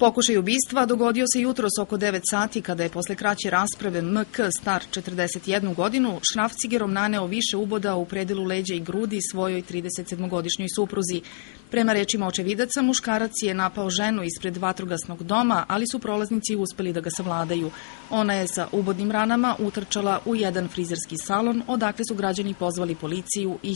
Pokušaj ubistva dogodio se jutros oko 9 sati kada je posle kraće rasprave MK star 41 godinu šrafcigerom naneo više uboda u predelu leđa i grudi svojoj 37-godišnjoj supruzi. Prema rečima očevidaca, muškarac je napao ženu ispred vatrogasnog doma, ali su prolaznici uspeli da ga savladaju. Ona je sa ubodnim ranama utrčala u jedan frizerski salon, odakle su građani pozvali policiju i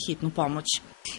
hitnu pomoć.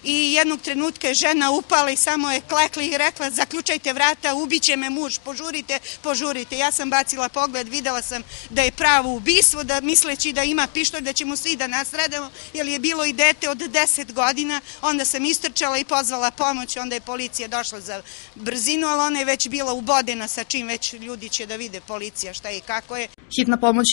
I jednog trenutka je žena upala i samo je klekla i rekla zaključajte vrata, ubiće me muž, požurite, požurite. Ja sam bacila pogled, videla sam da je pravo ubistvo, da misleći da ima pištolj, da ćemo svi da nasredamo, jer je bilo i dete od 10 godina. Onda sam istrčala i pozvala pomoć, onda je policija došla za brzinu, ali ona je već bila ubodena sa čim već ljudi će da vide policija šta je i kako je. Hitna pomoć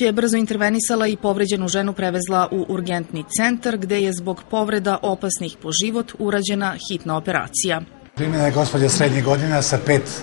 je brzo intervenisala i povređenu ženu prevezla u urgentni centar, gde je zbog povreda opasnih po život urađena hitna operacija. Primjena je gospođa srednjih godina sa pet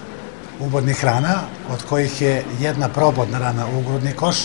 ubodnih rana, od kojih je jedna probodna rana u grudni koš,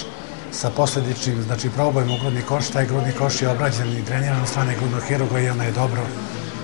sa posledičnim, znači probojem u grudni koš, taj grudni koš je obrađen i dreniran od strane grudnog hiruga i ona je dobro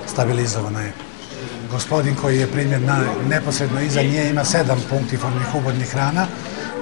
stabilizovana je. Gospodin koji je primjer na, neposredno iza nje ima sedam punktiformnih ubodnih rana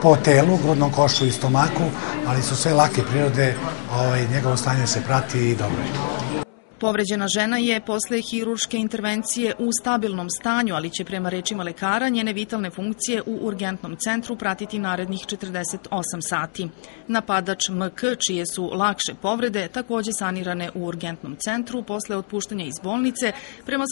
po telu, grudnom košu i stomaku, ali su sve lake prirode, ovaj, njegovo stanje se prati i dobro je. Povređena žena je posle hiruške intervencije u stabilnom stanju, ali će prema rečima lekara njene vitalne funkcije u urgentnom centru pratiti narednih 48 sati. Napadač MK, čije su lakše povrede, takođe sanirane u urgentnom centru posle otpuštanja iz bolnice, prema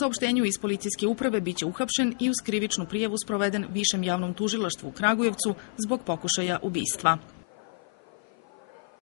saopštenju iz policijske uprave biće uhapšen i uz krivičnu prijevu sproveden višem javnom tužilaštvu u Kragujevcu zbog pokušaja ubistva.